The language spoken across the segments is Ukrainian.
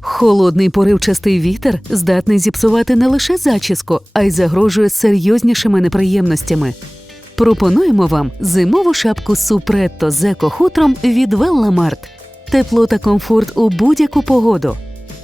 Холодний поривчастий вітер здатний зіпсувати не лише зачіску, а й загрожує серйознішими неприємностями. Пропонуємо вам зимову шапку Супретто з еко-хутром від Велламарт. Тепло та комфорт у будь-яку погоду.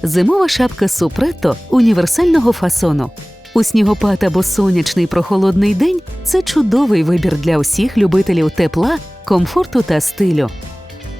Зимова шапка Супретто універсального фасону. У снігопад або сонячний прохолодний день це чудовий вибір для усіх любителів тепла, комфорту та стилю.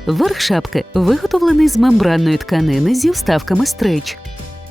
Верх шапки виготовлений з мембранної тканини зі вставками стрейч.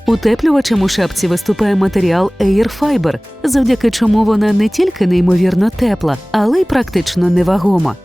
Утеплювачем у шапці виступає матеріал Air Fiber, завдяки чому вона не тільки неймовірно тепла, але й практично невагома.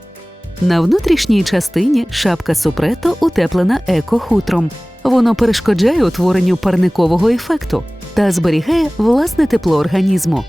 На внутрішній частині шапка супрето утеплена еко-хутром. Воно перешкоджає утворенню парникового ефекту та зберігає власне тепло організму.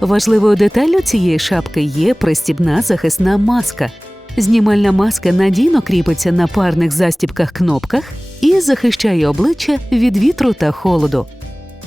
Важливою деталлю цієї шапки є пристібна захисна маска. Знімальна маска надійно кріпиться на парних застібках-кнопках і захищає обличчя від вітру та холоду.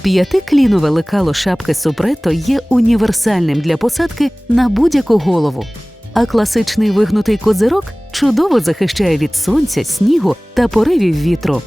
П'ятиклінове лекало шапки Супрето є універсальним для посадки на будь-яку голову, а класичний вигнутий козирок чудово захищає від сонця, снігу та поривів вітру.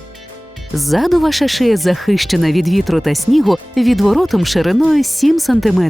Ззаду ваша шия захищена від вітру та снігу відворотом шириною 7 см.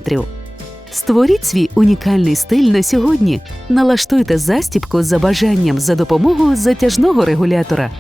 Створіть свій унікальний стиль на сьогодні. Налаштуйте застібку за бажанням за допомогою затяжного регулятора.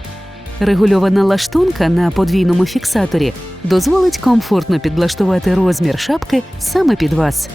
Регульована лаштунка на подвійному фіксаторі дозволить комфортно підлаштувати розмір шапки саме під вас.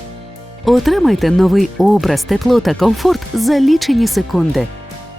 Отримайте новий образ, тепло та комфорт за лічені секунди.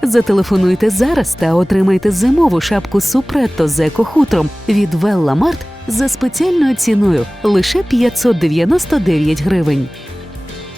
Зателефонуйте зараз та отримайте зимову шапку Супретто з екохутром від Велла Март за спеціальною ціною лише 599 гривень.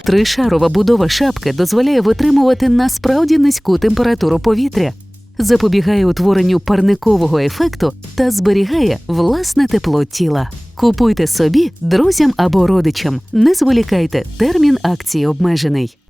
Тришарова будова шапки дозволяє витримувати насправді низьку температуру повітря, запобігає утворенню парникового ефекту та зберігає власне тепло тіла. Купуйте собі, друзям або родичам. Не зволікайте, термін акції обмежений.